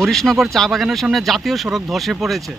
হরিশনগর চা বাগানের সামনে জাতীয় সড়ক ধসে পড়েছে।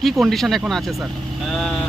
কি কন্ডিশন এখন আছে, স্যার?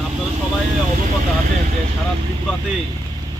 আপনারা সবাই অবগত আছেন যে সারা ত্রিপুরাতে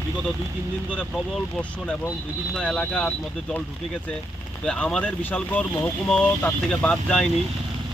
বিগত দুই, তিন দিন ধরে প্রবল বর্ষণ এবং বিভিন্ন এলাকার মধ্যে জল ঢুকে গেছে। তো আমাদের বিশালগড় মহকুমাও তার থেকে বাদ যায়নি।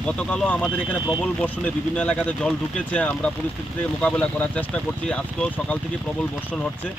গতকালও আমাদের এখানে প্রবল বর্ষণে বিভিন্ন এলাকাতে জল ঢুকেছে। আমরা পরিস্থিতিতে মোকাবেলা করার চেষ্টা করছি। আজকেও সকাল থেকে প্রবল বর্ষণ হচ্ছে।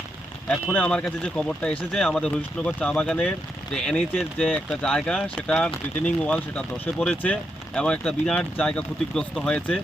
এখনই আমার কাছে যে খবরটা এসেছে, আমাদের হরিশনগর চা বাগানের যে এনএইচের যে একটা জায়গা সেটার রিটেনিং ওয়াল সেটা ধসে পড়েছে এবং একটা বিরাট জায়গা ক্ষতিগ্রস্ত হয়েছে।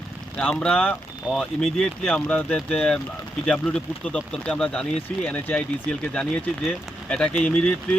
আমরা ইমিডিয়েটলি আমাদের যে পিডাব্লিউডি পূর্ত দপ্তরকে আমরা জানিয়েছি এনএচআই ডিসিএলকে জানিয়েছি যে এটাকে ইমিডিয়েটলি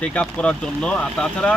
টেক আপ করার জন্য। আর তাছাড়া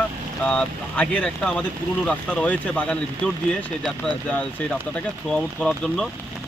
আগের একটা আমাদের পুরনো রাস্তা রয়েছে বাগানের ভিতর দিয়ে সেই যাত্রা সেই রাস্তাটাকে থ্রো আউট করার জন্য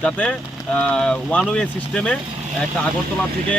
যাতে ওয়ান ওয়ে সিস্টেমে একটা আগরতলা থেকে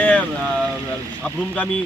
সাবরুমগামী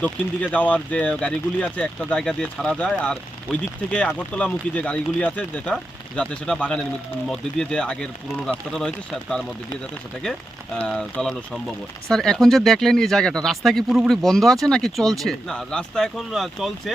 দক্ষিণ দিকে যাওয়ার যে গাড়িগুলি আছে একটা জায়গা দিয়ে ছাড়া যায় আর ওই দিক থেকে আগরতলামুখী যে গাড়িগুলি আছে যেটা যাতে সেটা বাগানের মধ্যে- দিয়ে যে আগের পুরনো রাস্তাটা রয়েছে তার মধ্যে দিয়ে যাতে সেটাকে চালানো সম্ভব হয়। স্যার এখন যে দেখলেন এই জায়গাটা রাস্তা কি পুরোপুরি বন্ধ আছে নাকি চলছে? না রাস্তা এখন চলছে।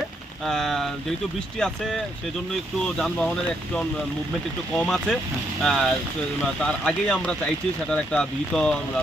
যেহেতু বৃষ্টি আছে, সেজন্য একটু যানবাহনের একটু মুভমেন্ট একটু কম আছে। তার আগেই আমরা চাইছি সেটার একটা বিহিত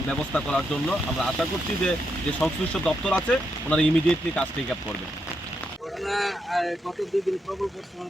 ব্যবস্থা করার জন্য। আমরা আশা করছি যে যে সংশ্লিষ্ট দপ্তর আছে, ওনারা ইমিডিয়েটলি কাজ টেক আপ করবে।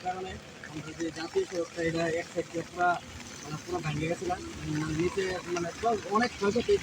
কারণে যে এক মানে নিচে মানে অনেক ক্ষয়ক্ষতি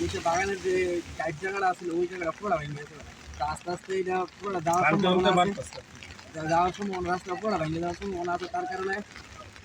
নিচে বাগানের যে টাইট জায়গাটা আছে, ওই জায়গাটা পুরো ভেঙে আস্তে আস্তে এটা পুরো যাওয়ার সম্ভাবনা আছে। যাওয়ার সম্ভাবনা রাস্তা পুরো ভেঙে যাওয়ার সম্ভাবনা আছে তার কারণে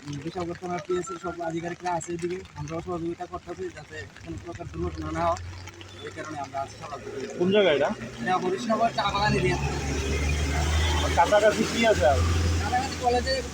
উম, বিশাখাপত্তনা পিএসসি সব আধিকারিকরা আছে এদিকে। আমরাও সহযোগিতা করতেছি যাতে কোনো প্রকার দুর্ঘটনা না হয় এই কারণে আমরা সকাল কোন জায়গা এটা? এটা হরিশনগর চা বাগান এরিয়া কাছাকাছি কি আছে আর? কাছাকাছি কলেজে আছে?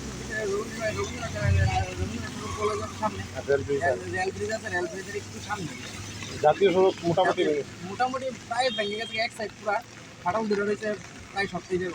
জাতীয় সড়ক মোটামুটি মোটামুটি প্রায় ভেঙে গেছে এক সাইড পুরা। ফাটল দূরে রয়েছে প্রায় সপ্তাহে থেকে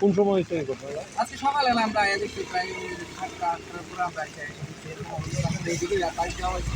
কোন সময় হয়েছে এই ঘটনাটা? আজকে সকালে আমরা আয়া দেখছি প্রায় সাতটা আটটার পরে আমরা এসে এসেছি এইদিকে গাড়ি যাওয়া হয়েছে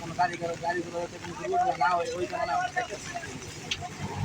কোনো গাড়ি করে গাড়িগুলো যাতে কোনো দুর্ঘটনা না হয় ওই কারণে আমরা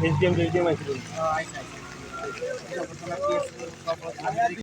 এসডিএম আইছিল। আইসা আইসা।